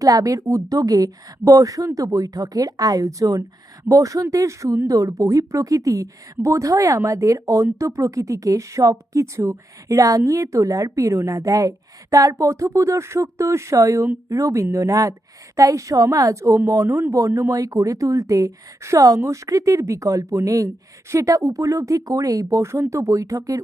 ক্লাবের উদ্যোগে বসন্ত বৈঠকের আয়োজন। বসন্তের সুন্দর বহিঃপ্রকৃতি বোধহয় আমাদের অন্তঃপ্রকৃতিকে সব কিছু রাঙিয়ে তোলার প্রেরণা দেয়। তার পথপ্রদর্শক তো স্বয়ং রবীন্দ্রনাথ। তাই সমাজ ও মনন বর্ণময় করে তুলতে সংস্কৃতির বিকল্প নেই। সেটা উপলব্ধি করেই বসন্ত বৈঠকের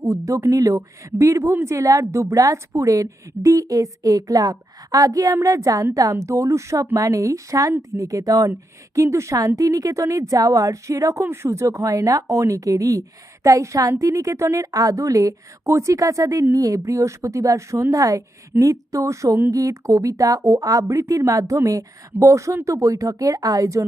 উদ্যোগ নিল বীরভূম জেলার দুবরাজপুরের ডিএসএ ক্লাব। আগে আমরা জানতাম দোল উৎসব মানেই শান্তিনিকেতন। কিন্তু শান্তিনিকেতনে যাওয়ার সেরকম সুযোগ হয় না অনেকেরই। তাই শান্তিনিকেতনের আদলে কচিকাচাদের নিয়ে বৃহস্পতিবার সন্ধ্যায় নৃত্য, সংগীত, কবিতা ও আবৃত্তির মাধ্যমে বসন্ত বৈঠকের আয়োজন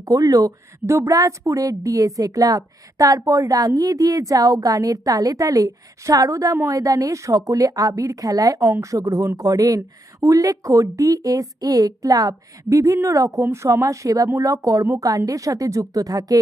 করল দুবরাজপুরের ডিএসএ ক্লাব। তারপর রাঙিয়ে দিয়ে যাও গানের তালে তালে সারদা ময়দানে সকলে আবির খেলায় অংশগ্রহণ করেন। উল্লেখ্য ডিএসএ ক্লাব বিভিন্ন রকম সমাজ সেবামূলক কর্মকাণ্ডের সাথে যুক্ত থাকে।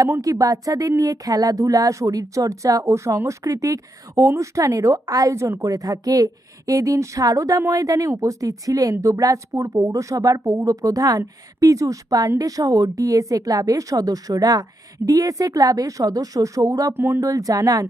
এমনকি বাচ্চাদের নিয়ে খেলাধুলা, শরীরচর্চা ও সাংস্কৃতিক অনুষ্ঠানেরও আয়োজন করে থাকে। এদিন সারদা ময়দানে উপস্থিত ছিলেন দুবরাজপুর পৌরসভার পৌর প্রধান পীযূষ পাণ্ডে সহ ডিএসএ ক্লাবের সদস্যরা। ডিএসএ ক্লাবের সদস্য সৌরভ মণ্ডল জানান,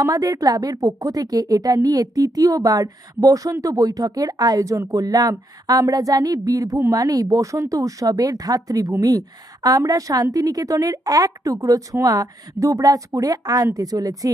আমাদের ক্লাবের পক্ষ থেকে এটা নিয়ে তৃতীয়বার বসন্ত বৈঠকের আয়োজন করলাম। আমরা জানি বীরভূম মানেই বসন্ত উৎসবের ধাত্রীভূমি আমরা শান্তিনিকেতনের এক টুকরো ছোঁয়া দুবরাজপুরে আনতে চলেছি।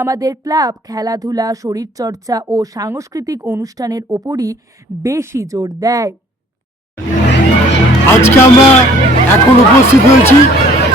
আমাদের ক্লাব খেলাধুলা, শরীরচর্চা ও সাংস্কৃতিক অনুষ্ঠানের ওপরই বেশি জোর দেয়। আজকে আমরা এখন উপস্থিত হয়েছি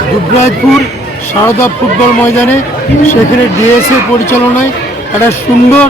দুবরাজপুর সারদা ফুটবল ময়দানে, সেখানে ডিএসএ পরিচালনায় একটা সুন্দর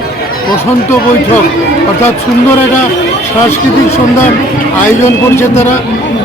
বসন্ত বৈঠক, অর্থাৎ সুন্দর একটা সাংস্কৃতিক সন্ধ্যার আয়োজন করছে তারা।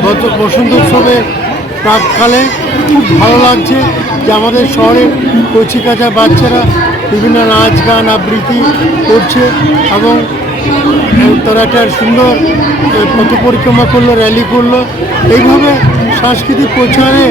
গত বসন্ত উৎসবে প্রাককালে খুব ভালো লাগছে যে আমাদের শহরের কচিকাচা বাচ্চারা বিভিন্ন নাচ গান আবৃত্তি করছে এবং তারা একটা সুন্দর পথ পরিক্রমা করল র্যালি করল। এইভাবে সাংস্কৃতিক প্রচারে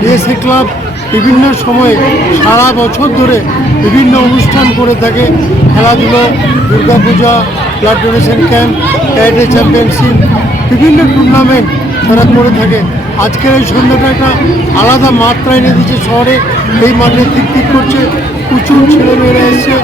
ডিএসএ ক্লাব বিভিন্ন সময়ে সারা বছর ধরে বিভিন্ন অনুষ্ঠান করে থাকে। খেলাধুলো, Durga Puja blood donation camp karate championship বিভিন্ন টুর্নামেন্ট তারা করে থাকে। আজকের এই সন্ধ্যাটা একটা আলাদা মাত্রা এনে দিচ্ছে শহরে। এই মাঠে ঠিক করছে, প্রচুর ছেলেমেয়েরা এসছে,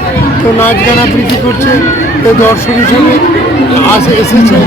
কেউ নাচ গান আবৃত্তি করছে, কেউ দর্শক হিসেবে আসে এসেছে।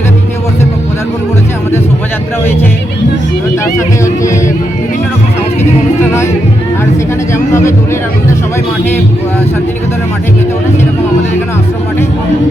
সেটা তৃতীয় বর্ষে পদার্পণ করেছে আমাদের শোভাযাত্রা হয়েছে। তার সাথে হচ্ছে বিভিন্ন রকম সাংস্কৃতিক অনুষ্ঠান হয়। আর সেখানে যেমনভাবে দোলের আনন্দে সবাই মাঠে শান্তিনিকেতনের মাঠে মেতে ওঠে সেরকম আমাদের এখানে আশ্রম মাঠে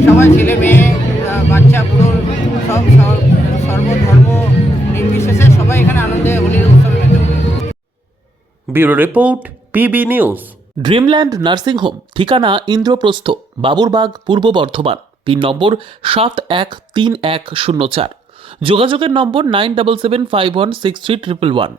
সবাই ছেলে মেয়ে বাচ্চা বুড়ো সব সব- সর্বধর্ম নির্বিশেষে সবাই এখানে আনন্দে হোলির উৎসবে মেতে ওঠে। Bureau report PB news. Dreamland nursing home ঠিকানা ইন্দ্রপ্রস্থ বাবুরবাগ পূর্ব বর্ধমান। পিন নম্বর সাত এক তিন এক শূন্য চার। যোগাযোগের number nine double seven five one six three triple one.